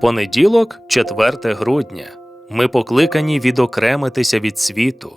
Понеділок, 4 грудня. Ми покликані відокремитися від світу.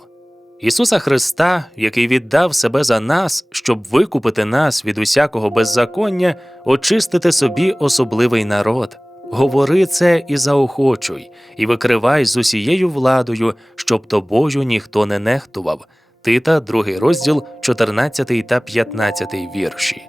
Ісуса Христа, який віддав себе за нас, щоб викупити нас від усякого беззаконня, очистити собі особливий народ. Говори це і заохочуй, і викривай з усією владою, щоб тобою ніхто не нехтував. Тита, другий розділ, 14 та 15 вірші.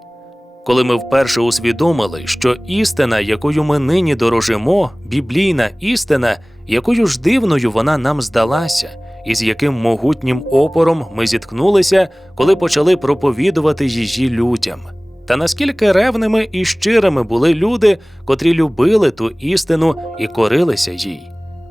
Коли ми вперше усвідомили, що істина, якою ми нині дорожимо, біблійна істина, якою ж дивною вона нам здалася, і з яким могутнім опором ми зіткнулися, коли почали проповідувати її людям. Та наскільки ревними і щирими були люди, котрі любили ту істину і корилися їй.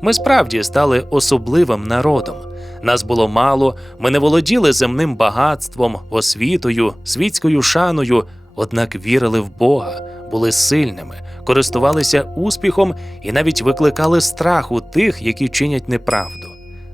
Ми справді стали особливим народом. Нас було мало, ми не володіли земним багатством, освітою, світською шаною, однак вірили в Бога, були сильними, користувалися успіхом і навіть викликали страх у тих, які чинять неправду.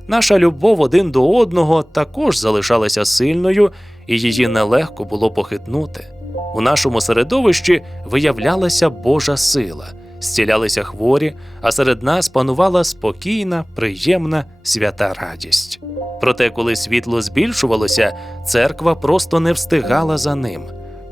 Наша любов один до одного також залишалася сильною, і її нелегко було похитнути. У нашому середовищі виявлялася Божа сила, зцілялися хворі, а серед нас панувала спокійна, приємна, свята радість. Проте, коли світло збільшувалося, церква просто не встигала за ним.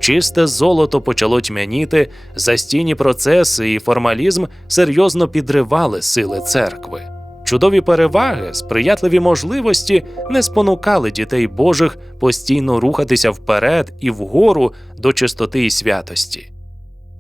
Чисте золото почало тьмяніти, застійні процеси і формалізм серйозно підривали сили церкви. Чудові переваги, сприятливі можливості не спонукали дітей Божих постійно рухатися вперед і вгору до чистоти і святості.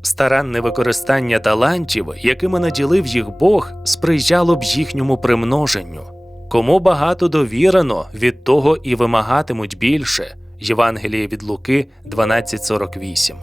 Старанне використання талантів, якими наділив їх Бог, сприяло б їхньому примноженню. Кому багато довірено, від того і вимагатимуть більше. Євангеліє від Луки 12.48.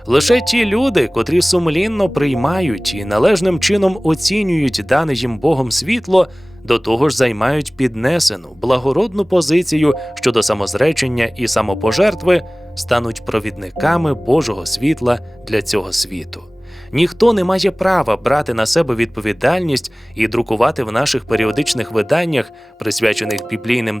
Лише ті люди, котрі сумлінно приймають і належним чином оцінюють дане їм Богом світло, до того ж займають піднесену, благородну позицію щодо самозречення і самопожертви, стануть провідниками Божого світла для цього світу. Ніхто не має права брати на себе відповідальність і друкувати в наших періодичних виданнях, присвячених біблійним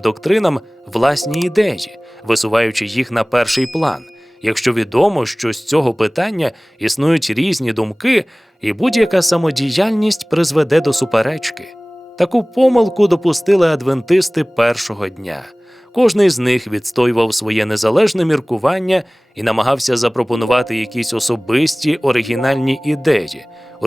доктринам, власні ідеї, висуваючи їх на перший план, якщо відомо, що з цього питання існують різні думки, і будь-яка самодіяльність призведе до суперечки. Таку помилку допустили адвентисти першого дня. Кожний з них відстоював своє незалежне міркування і намагався запропонувати якісь особисті оригінальні ідеї, у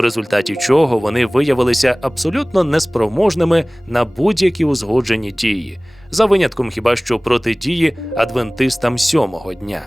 результаті чого вони виявилися абсолютно неспроможними на будь-які узгоджені дії, за винятком хіба що протидії адвентистам сьомого дня.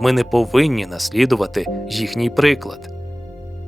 Ми не повинні наслідувати їхній приклад.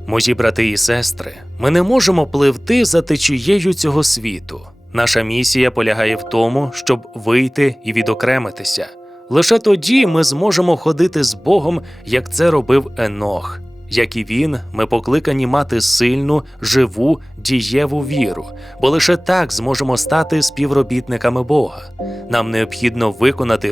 Мої брати і сестри, ми не можемо пливти за течією цього світу. Наша місія полягає в тому, щоб вийти і відокремитися. Лише тоді ми зможемо ходити з Богом, як це робив Енох. Як і він, ми покликані мати сильну, живу, дієву віру, бо лише так зможемо стати співробітниками Бога. Нам необхідно виконати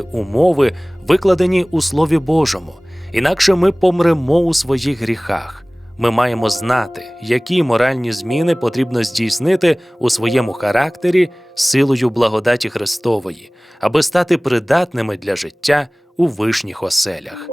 умови, викладені у Слові Божому, інакше ми помремо у своїх гріхах. Ми маємо знати, які моральні зміни потрібно здійснити у своєму характері силою благодаті Христової, аби стати придатними для життя у вишніх оселях.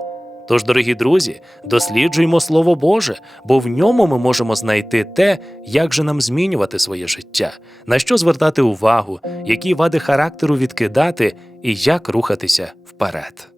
Тож, дорогі друзі, досліджуймо Слово Боже, бо в ньому ми можемо знайти те, як же нам змінювати своє життя, на що звертати увагу, які вади характеру відкидати і як рухатися вперед.